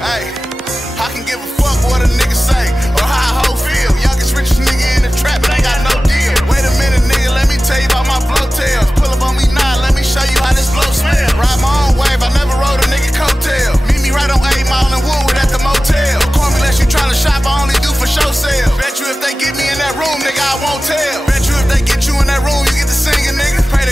Hey, I can give a fuck what a nigga say or how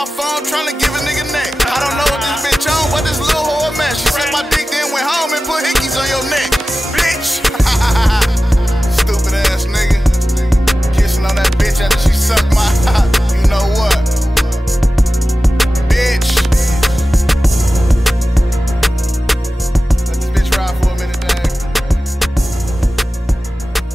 my phone trying to give a nigga